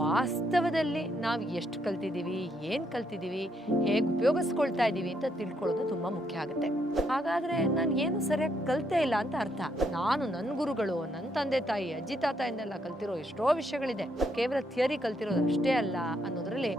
ವಾಸ್ತವದಲ್ಲಿ ನಾವು ಎಷ್ಟು ಕಲ್ತಿದ್ದೀವಿ, ಏನು ಕಲ್ತಿದ್ದೀವಿ, ಹೇಗೆ ಉಪಯೋಗಿಸ್ಕೊಳ್ತಾ ಇದ್ದೀವಿ ಅಂತ ತಿಳ್ಕೊಳ್ಳೋದು ತುಂಬ ಮುಖ್ಯ ಆಗುತ್ತೆ. ಹಾಗಾದರೆ ನಾನು ಏನು ಸರಿಯಾಗಿ ಕಲ್ತೇ ಇಲ್ಲ ಅಂತ ಅರ್ಥ. ನಾನು ನನ್ನ ಗುರುಗಳು ನನ್ನ ತಂದೆ ತಾಯಿ, ಅಜ್ಜಿ ತಾತಾಯಿಂದೆಲ್ಲ ಕಲ್ತಿರೋ ಎಷ್ಟೋ ವಿಷಯಗಳಿದೆ. ಕೇವಲ ಥಿಯರಿ ಕಲ್ತಿರೋದು ಅಷ್ಟೇ ಅಲ್ಲ ಅನ್ನೋದರಲ್ಲಿ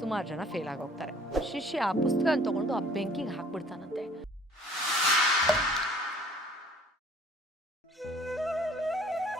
ಸುಮಾರು ಜನ ಫೇಲ್ ಆಗೋಗ್ತಾರೆ. ಶಿಷ್ಯ ಆ ಪುಸ್ತಕ ತಗೊಂಡು ಆ ಬೆಂಕಿಗೆ ಹಾಕ್ಬಿಡ್ತಾನಂತೆ.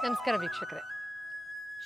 ನಮಸ್ಕಾರ ವೀಕ್ಷಕರೇ.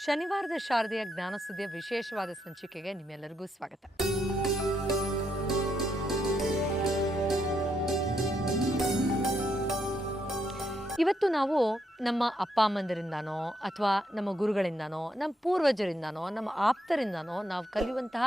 ಶನಿವಾರದ ಶಾರದೆಯ ಜ್ಞಾನಸುದ್ದಿಯ ವಿಶೇಷವಾದ ಸಂಚಿಕೆಗೆ ನಿಮ್ಮೆಲ್ಲರಿಗೂ ಸ್ವಾಗತ. ಇವತ್ತು ನಾವು ನಮ್ಮ ಅಪ್ಪ ಅಮ್ಮಂದರಿಂದನೋ ಅಥವಾ ನಮ್ಮ ಗುರುಗಳಿಂದನೋ, ನಮ್ಮ ಪೂರ್ವಜರಿಂದನೋ, ನಮ್ಮ ಆಪ್ತರಿಂದನೋ ನಾವು ಕಲಿಯುವಂತಹ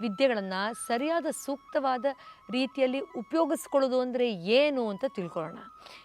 ವಿದ್ಯೆಗಳನ್ನು ಸರಿಯಾದ ಸೂಕ್ತವಾದ ರೀತಿಯಲ್ಲಿ ಉಪಯೋಗಿಸ್ಕೊಳ್ಳೋದು ಅಂದರೆ ಏನು ಅಂತ ತಿಳ್ಕೊಳ್ಳೋಣ.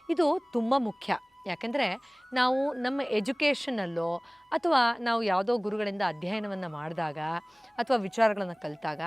ಇದು ತುಂಬ ಮುಖ್ಯ. ಯಾಕೆಂದರೆ ನಾವು ನಮ್ಮ ಎಜುಕೇಷನಲ್ಲೋ ಅಥವಾ ನಾವು ಯಾವುದೋ ಗುರುಗಳಿಂದ ಅಧ್ಯಯನವನ್ನು ಮಾಡಿದಾಗ ಅಥವಾ ವಿಚಾರಗಳನ್ನು ಕಲಿತಾಗ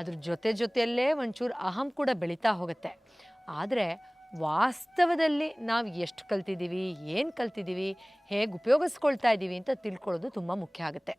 ಅದ್ರ ಜೊತೆ ಜೊತೆಯಲ್ಲೇ ಒಂಚೂರು ಅಹಂ ಕೂಡ ಬೆಳೀತಾ ಹೋಗುತ್ತೆ. ಆದರೆ ವಾಸ್ತವದಲ್ಲಿ ನಾವು ಎಷ್ಟು ಕಲ್ತಿದ್ದೀವಿ ಏನು ಕಲ್ತಿದ್ದೀವಿ ಹೇಗೆ ಉಪಯೋಗಿಸ್ಕೊಳ್ತಾ ಇದ್ದೀವಿ ಅಂತ ತಿಳ್ಕೊಳ್ಳೋದು ತುಂಬ ಮುಖ್ಯ ಆಗುತ್ತೆ.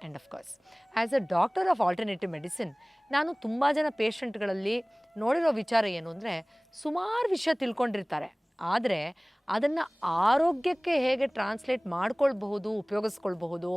And of course as a doctor of alternative medicine ನಾನು ತುಂಬ ಜನ ಪೇಷಂಟ್ಗಳಲ್ಲಿ ನೋಡಿರೋ ವಿಚಾರ ಏನು ಅಂದರೆ ಸುಮಾರು ವಿಷಯ ತಿಳ್ಕೊಂಡಿರ್ತಾರೆ. ಆದರೆ ಅದನ್ನು ಆರೋಗ್ಯಕ್ಕೆ ಹೇಗೆ ಟ್ರಾನ್ಸ್ಲೇಟ್ ಮಾಡ್ಕೊಳ್ಬಹುದು, ಉಪಯೋಗಿಸ್ಕೊಳ್ಬಹುದು,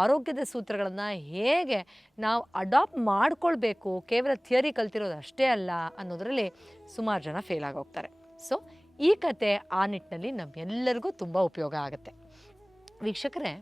ಆರೋಗ್ಯದ ಸೂತ್ರಗಳನ್ನು ಹೇಗೆ ನಾವು ಅಡಾಪ್ಟ್ ಮಾಡ್ಕೊಳ್ಬೇಕು, ಕೇವಲ ಥಿಯರಿ ಕಲ್ತಿರೋದು ಅಷ್ಟೇ ಅಲ್ಲ ಅನ್ನೋದರಲ್ಲಿ ಸುಮಾರು ಜನ ಫೇಲ್ ಆಗೋಗ್ತಾರೆ ಸೊ ಈ ಕತೆ ಆ ನಿಟ್ಟಿನಲ್ಲಿ ನಮ್ಮೆಲ್ಲರಿಗೂ ತುಂಬ ಉಪಯೋಗ ಆಗುತ್ತೆ. ವೀಕ್ಷಕರೇ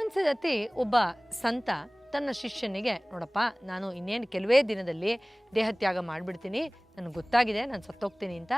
ಒಂದು ಸತಿ ಒಬ್ಬ ಸಂತ ತನ್ನ ಶಿಷ್ಯನಿಗೆ, ನೋಡಪ್ಪ, ನಾನು ಇನ್ನೇನು ಕೆಲವೇ ದಿನದಲ್ಲಿ ದೇಹತ್ಯಾಗ ಮಾಡಿಬಿಡ್ತೀನಿ ನನಗೆ ಗೊತ್ತಾಗಿದೆ, ನಾನು ಸತ್ತೋಗ್ತೀನಿ ಅಂತ.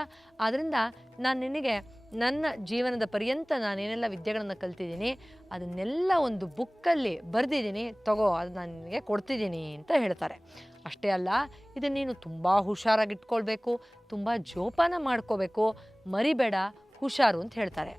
ಆದ್ದರಿಂದ ನಾನು ನಿನಗೆ ನನ್ನ ಜೀವನದ ಪರ್ಯಂತ ನಾನೇನೆಲ್ಲ ವಿದ್ಯೆಗಳನ್ನು ಕಲ್ತಿದ್ದೀನಿ, ಅದನ್ನೆಲ್ಲ ಒಂದು ಬುಕ್ಕಲ್ಲಿ ಬರೆದಿದ್ದೀನಿ, ತಗೋ, ಅದು ನಾನು ನಿನಗೆ ಕೊಡ್ತಿದ್ದೀನಿ ಅಂತ ಹೇಳ್ತಾರೆ. ಅಷ್ಟೇ ಅಲ್ಲ ಇದನ್ನು ನೀನು ತುಂಬ ಹುಷಾರಾಗಿಟ್ಕೊಳ್ಬೇಕು, ತುಂಬ ಜೋಪಾನ ಮಾಡ್ಕೋಬೇಕು, ಮರಿಬೇಡ, ಹುಷಾರು ಅಂತ ಹೇಳ್ತಾರೆ.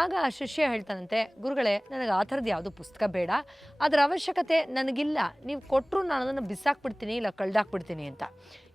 ಆಗ ಆ ಶಿಷ್ಯ ಹೇಳ್ತಾನಂತೆ, ಗುರುಗಳೇ, ನನಗೆ ಆ ಥರದ್ದು ಯಾವುದು ಪುಸ್ತಕ ಬೇಡ, ಅದರ ಅವಶ್ಯಕತೆ ನನಗಿಲ್ಲ, ನೀವು ಕೊಟ್ಟರು ನಾನು ಅದನ್ನು ಬಿಸಾಕ್ಬಿಡ್ತೀನಿ ಇಲ್ಲ ಕಳ್ದಾಕ್ಬಿಡ್ತೀನಿ ಅಂತ.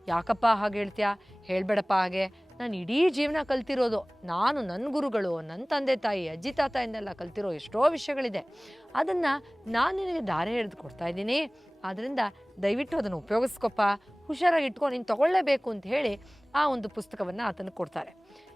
ಯಾಕಪ್ಪ ಹಾಗೆ ಹೇಳ್ತೀಯಾ? ಹೇಳಬೇಡಪ್ಪ ಹಾಗೆ. ನಾನು ಇಡೀ ಜೀವನ ಕಲ್ತಿರೋದು ನಾನು ನನ್ನ ಗುರುಗಳು ನನ್ನ ತಂದೆ ತಾಯಿ, ಅಜ್ಜಿ, ತಾತ ಎಂದೆಲ್ಲ ಕಲ್ತಿರೋ ಎಷ್ಟೋ ವಿಷಯಗಳಿದೆ. ಅದನ್ನು ನಾನು ನಿನಗೆ ದಾರೆ ಎಳೆದು ಕೊಡ್ತಾ ಇದ್ದೀನಿ. ಆದ್ದರಿಂದ ದಯವಿಟ್ಟು ಅದನ್ನು ಉಪಯೋಗಿಸ್ಕೊಪ್ಪ. ಹುಷಾರಾಗಿ ಇಟ್ಕೊಂಡು ನೀನು ತಗೊಳ್ಳೇಬೇಕು ಅಂತ ಹೇಳಿ ಆ ಒಂದು ಪುಸ್ತಕವನ್ನು ಆತನಿಗೆ ಕೊಡ್ತಾರೆ.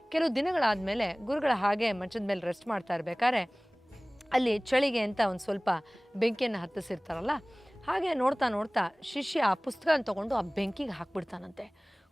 ಕೆಲವು ದಿನಗಳಾದಮೇಲೆ ಗುರುಗಳ ಹಾಗೆ ಮಂಚದ ಮೇಲೆ ರೆಸ್ಟ್ ಮಾಡ್ತಾ ಇರ್ಬೇಕಾದ್ರೆ ಅಲ್ಲಿ ಚಳಿಗೆ ಅಂತ ಒಂದು ಸ್ವಲ್ಪ ಬೆಂಕಿಯನ್ನು ಹತ್ತಿಸಿರ್ತಾರಲ್ಲ ಹಾಗೆ ನೋಡ್ತಾ ನೋಡ್ತಾ ಶಿಷ್ಯ ಆ ಪುಸ್ತಕನ ತಗೊಂಡು ಆ ಬೆಂಕಿಗೆ ಹಾಕ್ಬಿಡ್ತಾನಂತೆ.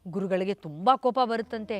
ಗುರುಗಳಿಗೆ ತುಂಬ ಕೋಪ ಬರುತ್ತಂತೆ.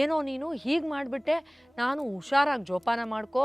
ಏನೋ ನೀನು ಹೀಗೆ ಮಾಡಿಬಿಟ್ಟೆ, ನಾನು ಹುಷಾರಾಗಿ ಜೋಪಾನ ಮಾಡ್ಕೋ,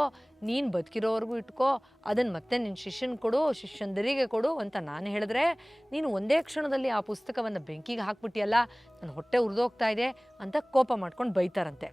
ನೀನು ಬದುಕಿರೋವರೆಗೂ ಇಟ್ಕೋ ಅದನ್ನು ಮತ್ತೆ ನಿನ್ನ ಶಿಷ್ಯನ ಕೊಡು, ಶಿಷ್ಯಂದರಿಗೆ ಕೊಡು ಅಂತ ನಾನು ಹೇಳಿದ್ರೆ, ನೀನು ಒಂದೇ ಕ್ಷಣದಲ್ಲಿ ಆ ಪುಸ್ತಕವನ್ನು ಬೆಂಕಿಗೆ ಹಾಕ್ಬಿಟ್ಟಿಯಲ್ಲ ನನ್ನ ಹೊಟ್ಟೆ ಉರಿದೋಗ್ತಾ ಇದೆ ಅಂತ ಕೋಪ ಮಾಡ್ಕೊಂಡು ಬೈತಾರಂತೆ.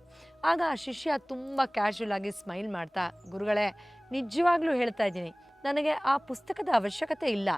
ಆಗ ಆ ಶಿಷ್ಯ ತುಂಬ ಕ್ಯಾಶುವಲ್ ಆಗಿ ಸ್ಮೈಲ್ ಮಾಡ್ತಾ, ಗುರುಗಳೇ, ನಿಜವಾಗ್ಲೂ ಹೇಳ್ತಾ ಇದ್ದೀನಿ, ನನಗೆ ಆ ಪುಸ್ತಕದ ಅವಶ್ಯಕತೆ ಇಲ್ಲ.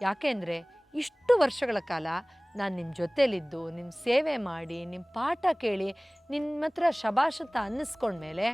ಯಾಕೆ ಅಂದರೆ ಇಷ್ಟು ವರ್ಷಗಳ ಕಾಲ ನಾನು ನಿಮ್ಮ ಜೊತೆಲಿದ್ದು ನಿಮ್ಮ ಸೇವೆ ಮಾಡಿ ನಿಮ್ಮ ಪಾಠ ಕೇಳಿ ನಿಮ್ಮ ಹತ್ರ ಶಬಾಶತ ಅನ್ನಿಸ್ಕೊಂಡ್ಮೇಲೆ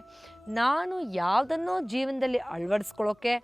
ನಾನು ಯಾವುದನ್ನೋ ಜೀವನದಲ್ಲಿ ಅಳವಡಿಸ್ಕೊಳ್ಳೋಕ್ಕೆ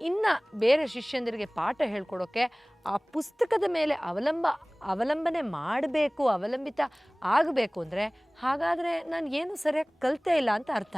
ಇನ್ನು ಬೇರೆ ಶಿಷ್ಯಂದರಿಗೆ ಪಾಠ ಹೇಳ್ಕೊಡೋಕ್ಕೆ ಆ ಪುಸ್ತಕದ ಮೇಲೆ ಅವಲಂಬ, ಅವಲಂಬನೆ ಮಾಡಬೇಕು, ಅವಲಂಬಿತ ಆಗಬೇಕು ಅಂದರೆ ಹಾಗಾದರೆ ನಾನು ಏನು ಸರಿಯಾಗಿ ಕಲ್ತೇ ಇಲ್ಲ ಅಂತ ಅರ್ಥ.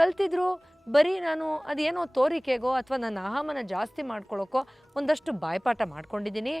ಕಲ್ತಿದ್ರು, ಬರೀ ನಾನು ಅದೇನೋ ತೋರಿಕೆಗೋ ಅಥವಾ ನನ್ನ ಆಹಾಮನ ಜಾಸ್ತಿ ಮಾಡ್ಕೊಳ್ಳೋಕ್ಕೋ ಒಂದಷ್ಟು ಬಾಯ್ಪಾಠ ಮಾಡ್ಕೊಂಡಿದ್ದೀನಿ.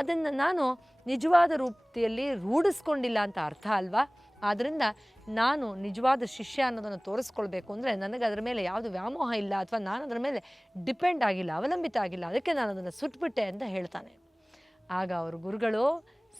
ಅದನ್ನು ನಾನು ನಿಜವಾದ ರೂಪದಲ್ಲಿ ರೂಢಿಸ್ಕೊಂಡಿಲ್ಲ ಅಂತ ಅರ್ಥ ಅಲ್ವಾ? ಆದ್ದರಿಂದ ನಾನು ನಿಜವಾದ ಶಿಷ್ಯ ಅನ್ನೋದನ್ನು ತೋರಿಸ್ಕೊಳ್ಬೇಕು ಅಂದರೆ ನನಗೆ ಅದರ ಮೇಲೆ ಯಾವುದು ವ್ಯಾಮೋಹ ಇಲ್ಲ ಅಥವಾ ನಾನು ಅದರ ಮೇಲೆ ಡಿಪೆಂಡ್ ಆಗಿಲ್ಲ, ಅವಲಂಬಿತ ಆಗಿಲ್ಲ. ಅದಕ್ಕೆ ನಾನು ಅದನ್ನು ಸುಟ್ಬಿಟ್ಟೆ ಅಂತ ಹೇಳ್ತಾನೆ. ಆಗ ಅವ್ರ ಗುರುಗಳು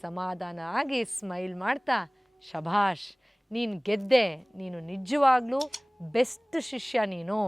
ಸಮಾಧಾನ ಆಗಿ ಸ್ಮೈಲ್ ಮಾಡ್ತಾ, ಶಭಾಷ್ ನೀನು ಗೆದ್ದೆ, ನೀನು ನಿಜವಾಗ್ಲೂ ಬೆಸ್ಟ್ ಶಿಷ್ಯ ನೀನು.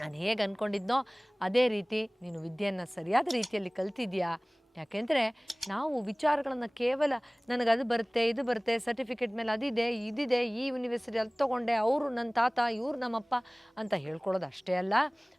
ನಾನು ಹೇಗೆ ಅಂದ್ಕೊಂಡಿದ್ನೋ ಅದೇ ರೀತಿ ನೀನು ವಿದ್ಯೆಯನ್ನು ಸರಿಯಾದ ರೀತಿಯಲ್ಲಿ ಕಲ್ತಿದ್ಯಾ? ಯಾಕೆಂದರೆ ನಾವು ವಿಚಾರಗಳನ್ನು ಕೇವಲ ನನಗೆ ಅದು ಬರುತ್ತೆ, ಇದು ಬರುತ್ತೆ, ಸರ್ಟಿಫಿಕೇಟ್ ಮೇಲೆ ಅದಿದೆ, ಇದಿದೆ, ಈ ಯೂನಿವರ್ಸಿಟಿ ಅಲ್ಲಿ ತೊಗೊಂಡೆ, ಅವರು ನನ್ನ ತಾತ, ಇವ್ರು ನಮ್ಮಪ್ಪ ಅಂತ ಹೇಳ್ಕೊಳ್ಳೋದು ಅಷ್ಟೇ ಅಲ್ಲ.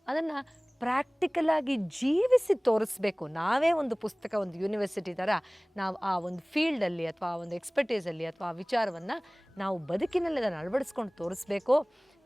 ಅದನ್ನು ಪ್ರಾಕ್ಟಿಕಲಾಗಿ ಜೀವಿಸಿ ತೋರಿಸ್ಬೇಕು. ನಾವೇ ಒಂದು ಪುಸ್ತಕ, ಒಂದು ಯೂನಿವರ್ಸಿಟಿ ಥರ ನಾವು ಆ ಒಂದು ಫೀಲ್ಡಲ್ಲಿ ಅಥವಾ ಆ ಒಂದು ಎಕ್ಸ್ಪರ್ಟೀಸಲ್ಲಿ ಅಥವಾ ಆ ವಿಚಾರವನ್ನು ನಾವು ಬದುಕಿನಲ್ಲಿ ಅದನ್ನು ಅಳವಡಿಸ್ಕೊಂಡು ತೋರಿಸ್ಬೇಕು.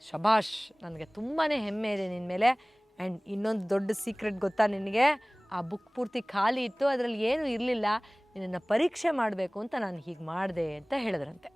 ಶಬಾಷ್ ನನಗೆ ತುಂಬಾ ಹೆಮ್ಮೆ ಇದೆ ನಿನ್ನ ಮೇಲೆ. ಆ್ಯಂಡ್ ಇನ್ನೊಂದು ದೊಡ್ಡ ಸೀಕ್ರೆಟ್ ಗೊತ್ತಾ ನಿನಗೆ? ಆ ಬುಕ್ ಪೂರ್ತಿ ಖಾಲಿ ಇತ್ತು, ಅದರಲ್ಲಿ ಏನೂ ಇರಲಿಲ್ಲ. ನಿನ್ನನ್ನು ಪರೀಕ್ಷೆ ಮಾಡಬೇಕು ಅಂತ ನಾನು ಹೀಗೆ ಮಾಡಿದೆ ಅಂತ ಹೇಳಿದ್ರಂತೆ.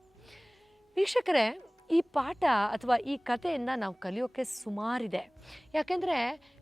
ವೀಕ್ಷಕರೇ ಈ ಪಾಠ ಅಥವಾ ಈ ಕಥೆಯಿಂದ ನಾವು ಕಲಿಯೋಕ್ಕೆ ಸುಮಾರಿದೆ. ಯಾಕೆಂದರೆ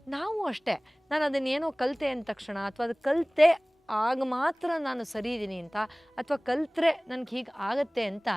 ನಾವು ಅಷ್ಟೇ, ನಾನು ಅದನ್ನೇನೋ ಕಲಿತೆ ಅಂದ ತಕ್ಷಣ ಅಥವಾ ಅದು ಕಲಿತೆ ಆಗ ಮಾತ್ರ ನಾನು ಸರಿ ಇದ್ದೀನಿ ಅಂತ ಅಥವಾ ಕಲ್ತ್ರೆ ನನಗೆ ಹೀಗೆ ಆಗತ್ತೆ ಅಂತ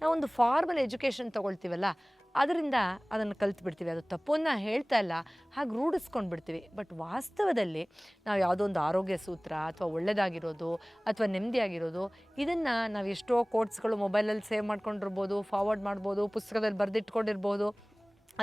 ನಾವೊಂದು ಫಾರ್ಮಲ್ ಎಜುಕೇಷನ್ ತೊಗೊಳ್ತೀವಲ್ಲ ಅದರಿಂದ ಅದನ್ನು ಕಲ್ತು ಬಿಡ್ತೀವಿ ಅದು ತಪ್ಪನ್ನು ಹೇಳ್ತಾ ಇಲ್ಲ. ಹಾಗೆ ರೂಢಿಸ್ಕೊಂಡು ಬಿಡ್ತೀವಿ. ಬಟ್ ವಾಸ್ತವದಲ್ಲಿ ನಾವು ಯಾವುದೋ ಒಂದು ಆರೋಗ್ಯ ಸೂತ್ರ ಅಥವಾ ಒಳ್ಳೆಯದಾಗಿರೋದು ಅಥವಾ ನೆಮ್ಮದಿಯಾಗಿರೋದು, ಇದನ್ನು ನಾವು ಎಷ್ಟೋ ಕೋಟ್ಸ್ಗಳು ಮೊಬೈಲಲ್ಲಿ ಸೇವ್ ಮಾಡ್ಕೊಂಡಿರ್ಬೋದು, ಫಾರ್ವರ್ಡ್ ಮಾಡ್ಬೋದು, ಪುಸ್ತಕದಲ್ಲಿ ಬರೆದಿಟ್ಕೊಂಡಿರ್ಬೋದು.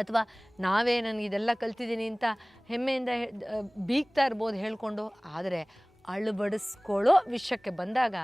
ಅಥವಾ ನಾವೇ ನನಗೆ ಇದೆಲ್ಲ ಕಲ್ತಿದ್ದೀನಿ ಅಂತ ಹೆಮ್ಮೆಯಿಂದ ಬೀಗ್ತಾ ಇರ್ಬೋದು ಹೇಳ್ಕೊಂಡು. ಆದರೆ ಅಳುಬಡಿಸ್ಕೊಳ್ಳೋ ವಿಷಯಕ್ಕೆ ಬಂದಾಗ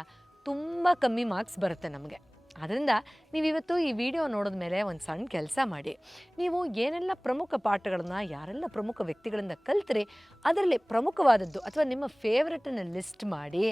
ತುಂಬ ಕಮ್ಮಿ ಮಾರ್ಕ್ಸ್ ಬರುತ್ತೆ ನಮಗೆ. ಆದ್ದರಿಂದ ನೀವಿವತ್ತು ಈ ವಿಡಿಯೋ ನೋಡಿದ ಮೇಲೆ ಒಂದು ಸಣ್ಣ ಕೆಲಸ ಮಾಡಿ. ನೀವು ಏನೆಲ್ಲ ಪ್ರಮುಖ ಪಾಠಗಳನ್ನು ಯಾರೆಲ್ಲ ಪ್ರಮುಖ ವ್ಯಕ್ತಿಗಳಿಂದ ಕಲ್ತ್ರಿ, ಅದರಲ್ಲಿ ಪ್ರಮುಖವಾದದ್ದು ಅಥವಾ ನಿಮ್ಮ ಫೇವ್ರೆಟನ್ನು ಲಿಸ್ಟ್ ಮಾಡಿ,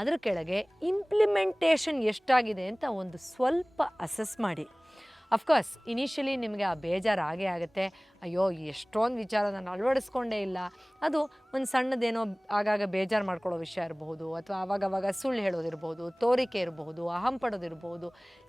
ಅದರ ಕೆಳಗೆ ಇಂಪ್ಲಿಮೆಂಟೇಷನ್ ಎಷ್ಟಾಗಿದೆ ಅಂತ ಒಂದು ಸ್ವಲ್ಪ ಅಸೆಸ್ ಮಾಡಿ. ಅಫ್ಕೋರ್ಸ್ ಇನಿಷಿಯಲಿ ನಿಮಗೆ ಆ ಬೇಜಾರು ಆಗೇ ಆಗುತ್ತೆ. ಅಯ್ಯೋ ಎಷ್ಟೊಂದು ವಿಚಾರ ನಾನು ಅಳವಡಿಸ್ಕೊಂಡೇ ಇಲ್ಲ. ಅದು ಒಂದು ಸಣ್ಣದೇನೋ ಆಗಾಗ ಬೇಜಾರು ಮಾಡ್ಕೊಳ್ಳೋ ವಿಷಯ ಇರಬಹುದು ಅಥವಾ ಆವಾಗವಾಗ ಸುಳ್ಳು ಹೇಳೋದಿರ್ಬೋದು ತೋರಿಕೆ ಇರಬಹುದು, ಅಹಂ ಪಡೋದಿರ್ಬೋದು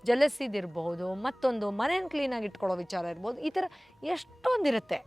ಜಲಸಿದಿರಬಹುದು ಮತ್ತೊಂದು ಮನೇನ ಕ್ಲೀನಾಗಿ ಇಟ್ಕೊಳ್ಳೋ ವಿಚಾರ ಇರ್ಬೋದು ಈ ಥರ ಎಷ್ಟೊಂದಿರುತ್ತೆ.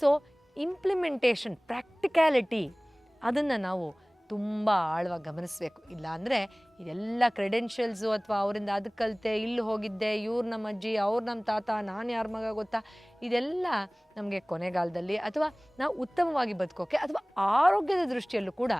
ಸೊ ಇಂಪ್ಲಿಮೆಂಟೇಷನ್ ಪ್ರಾಕ್ಟಿಕ್ಯಾಲಿಟಿ ಅದನ್ನು ನಾವು ತುಂಬ ಆಳವಾಗಿ ಗಮನಿಸಬೇಕು. ಇಲ್ಲಾಂದರೆ ಇದೆಲ್ಲ ಕ್ರೆಡೆನ್ಷಿಯಲ್ಸು ಅಥವಾ ಅವರಿಂದ ಅದು ಕಲಿತೆ ಇಲ್ಲಿ ಹೋಗಿದ್ದೆ, ಇವ್ರು ನಮ್ಮ ಅಜ್ಜಿ, ಅವ್ರು ನಮ್ಮ ತಾತ, ನಾನು ಯಾರ ಮಗ ಗೊತ್ತಾ? ಇದೆಲ್ಲ ನಮಗೆ ಕೊನೆಗಾಲದಲ್ಲಿ ಅಥವಾ ನಾವು ಉತ್ತಮವಾಗಿ ಬದುಕೋಕೆ ಅಥವಾ ಆರೋಗ್ಯದ ದೃಷ್ಟಿಯಲ್ಲೂ ಕೂಡ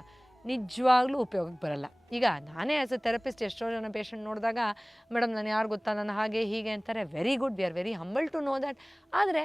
ನಿಜವಾಗ್ಲೂ ಉಪಯೋಗಕ್ಕೆ ಬರಲ್ಲ. ಈಗ ನಾನೇ ಆ್ಯಸ್ ಅ ಥೆರಪಿಸ್ಟ್ ಎಷ್ಟೋ ಜನ ಪೇಷಂಟ್ ನೋಡಿದಾಗ, ಮೇಡಮ್, ನಾನು ಯಾರು ಗೊತ್ತಾ? ನಾನು ಹಾಗೆ ಹೀಗೆ ಅಂತಾರೆ. Very good we are very humble to know that ಆದರೆ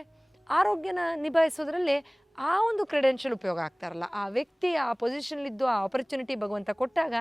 ಆರೋಗ್ಯನ ನಿಭಾಯಿಸೋದ್ರಲ್ಲಿ ಆ ಒಂದು ಕ್ರೆಡೆನ್ಷಿಯಲ್ ಉಪಯೋಗ ಆಗ್ತಾರಲ್ಲ. ಆ ವ್ಯಕ್ತಿ ಆ ಪೊಸಿಷನ್ಲಿದ್ದು ಆ ಆಪರ್ಚುನಿಟಿ ಭಗವಂತ ಕೊಟ್ಟಾಗ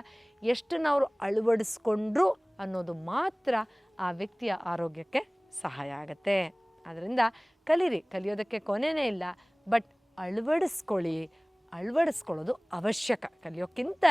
ಎಷ್ಟನ್ನು ಅವರು ಅಳವಡಿಸ್ಕೊಂಡ್ರು ಅನ್ನೋದು ಮಾತ್ರ ಆ ವ್ಯಕ್ತಿಯ ಆರೋಗ್ಯಕ್ಕೆ ಸಹಾಯ ಆಗುತ್ತೆ. ಅದರಿಂದ ಕಲೀರಿ. ಕಲಿಯೋದಕ್ಕೆ ಕೊನೆಯೇ ಇಲ್ಲ. ಬಟ್ ಅಳವಡಿಸ್ಕೊಳ್ಳಿ. ಅಳವಡಿಸ್ಕೊಳ್ಳೋದು ಅವಶ್ಯಕ. ಕಲಿಯೋಕ್ಕಿಂತ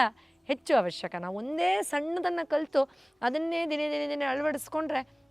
ಹೆಚ್ಚು ಅವಶ್ಯಕ. ನಾವು ಒಂದೇ ಸಣ್ಣದನ್ನು ಕಲಿತು ಅದನ್ನೇ ದಿನೇ ದಿನೇ ದಿನೇ ಅಳವಡಿಸ್ಕೊಂಡ್ರೆ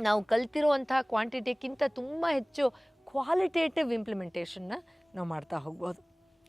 ನಾವು ಕಲ್ತಿರುವಂತಹ ಕ್ವಾಂಟಿಟಿಗಿಂತ ತುಂಬ ಹೆಚ್ಚು ಕ್ವಾಲಿಟೇಟಿವ್ ಇಂಪ್ಲಿಮೆಂಟೇಷನ್ನ ನಾವು ಮಾಡ್ತಾ ಹೋಗ್ಬೋದು.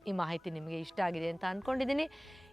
ಈ ಮಾಹಿತಿ ನಿಮಗೆ ಇಷ್ಟ ಆಗಿದೆ ಅಂತ ಅಂದ್ಕೊಂಡಿದ್ದೀನಿ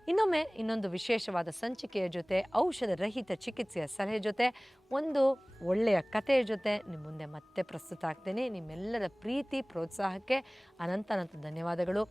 ಇನ್ನೊಮ್ಮೆ ಇನ್ನೊಂದು ವಿಶೇಷವಾದ ಸಂಚಿಕೆಯ ಜೊತೆ, ಔಷಧ ರಹಿತ ಚಿಕಿತ್ಸೆಯ ಸಲಹೆ ಜೊತೆ, ಒಂದು ಒಳ್ಳೆಯ ಕಥೆಯ ಜೊತೆ ನಿಮ್ಮ ಮುಂದೆ ಮತ್ತೆ ಪ್ರಸ್ತುತ ಆಗ್ತೇನೆ. ನಿಮ್ಮೆಲ್ಲರ ಪ್ರೀತಿ, ಪ್ರೋತ್ಸಾಹಕ್ಕೆ ಅನಂತ ಅನಂತ ಧನ್ಯವಾದಗಳು.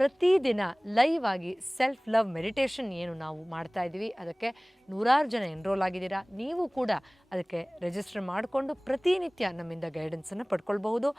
ಪ್ರತಿದಿನ ಲೈವ್ ಆಗಿ ಸೆಲ್ಫ್ ಲವ್ ಮೆಡಿಟೇಷನ್ ಏನು ನಾವು ಮಾಡ್ತಾ ಇದ್ದೀವಿ. ಅದಕ್ಕೆ ನೂರಾರು ಜನ ಎನ್ರೋಲ್ ಆಗಿದ್ದೀರಾ. ನೀವು ಕೂಡ ಅದಕ್ಕೆ ರಿಜಿಸ್ಟರ್ ಮಾಡಿಕೊಂಡು ಪ್ರತಿನಿತ್ಯ ನಮ್ಮಿಂದ ಗೈಡೆನ್ಸನ್ನು ಪಡ್ಕೊಳ್ಬಹುದು.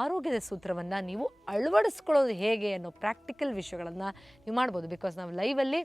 ಆರೋಗ್ಯದ ಸೂತ್ರವನ್ನು ನೀವು ಅಳವಡಿಸ್ಕೊಳ್ಳೋದು ಹೇಗೆ ಅನ್ನೋ ಪ್ರಾಕ್ಟಿಕಲ್ ವಿಷಯಗಳನ್ನು ನೀವು ಮಾಡ್ಬೋದು. ಬಿಕಾಸ್ ನಾವು ಲೈವಲ್ಲಿ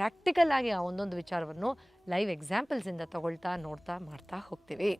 ಪ್ರಾಕ್ಟಿಕಲ್ ಆಗಿ ಆ ಒಂದೊಂದು ವಿಚಾರವನ್ನು ಲೈವ್ ಎಕ್ಸಾಂಪಲ್ಸಿಂದ ತಗೊಳ್ತಾ, ನೋಡ್ತಾ, ಮಾಡ್ತಾ ಹೋಗ್ತೀವಿ.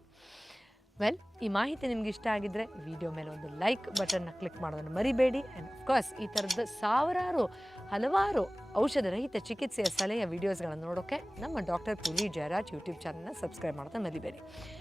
ವೆಲ್ ಈ ಮಾಹಿತಿ ನಿಮ್ಗೆ ಇಷ್ಟ ಆಗಿದ್ರೆ ವಿಡಿಯೋ ಮೇಲೆ ಒಂದು ಲೈಕ್ ಬಟನ್ನ ಕ್ಲಿಕ್ ಮಾಡೋದನ್ನು ಮರಿಬೇಡಿ. ಆ್ಯಂಡ್ ಅಫ್ಕೋರ್ಸ್ ಈ ಥರದ ಸಾವಿರಾರು, ಹಲವಾರು ಔಷಧ ರಹಿತ ಚಿಕಿತ್ಸೆಯ ಸಲಹೆಯ ವೀಡಿಯೋಸ್ಗಳನ್ನು ನೋಡೋಕ್ಕೆ ನಮ್ಮ ಡಾಕ್ಟರ್ ಪುಲಿ ಜಯರಾಜ್ ಯೂಟ್ಯೂಬ್ ಚಾನಲ್ನ ಸಬ್ಸ್ಕ್ರೈಬ್ ಮಾಡೋದನ್ನ ಮರಿಬೇಡಿ.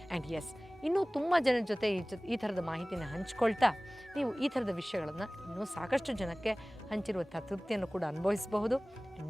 ಆ್ಯಂಡ್ ಎಸ್ ಇನ್ನೂ ತುಂಬ ಜನರ ಜೊತೆ ಈ ಜೊ, ಈ ಥರದ ಮಾಹಿತಿನ ಹಂಚ್ಕೊಳ್ತಾ ನೀವು ಈ ಥರದ ವಿಷಯಗಳನ್ನು ಇನ್ನೂ ಸಾಕಷ್ಟು ಜನಕ್ಕೆ ಹಂಚಿರುವಂಥ ತೃಪ್ತಿಯನ್ನು ಕೂಡ ಅನುಭವಿಸಬಹುದು.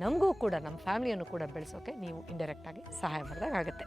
ನಮಗೂ ಕೂಡ, ನಮ್ಮ ಫ್ಯಾಮಿಲಿಯನ್ನು ಕೂಡ ಬೆಳೆಸೋಕೆ ನೀವು ಇಂಡೈರೆಕ್ಟಾಗಿ ಸಹಾಯ ಮಾಡಿದಾಗ ಆಗುತ್ತೆ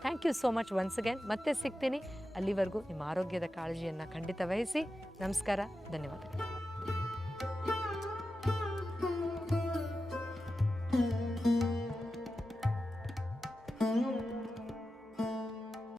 thank you so much once again ಮತ್ತೆ ಸಿಗ್ತೀನಿ. ಅಲ್ಲಿವರೆಗೂ ನಿಮ್ಮ ಆರೋಗ್ಯದ ಕಾಳಜಿಯನ್ನು ಖಂಡಿತ ವಹಿಸಿ. ನಮಸ್ಕಾರ. ಧನ್ಯವಾದಗಳು.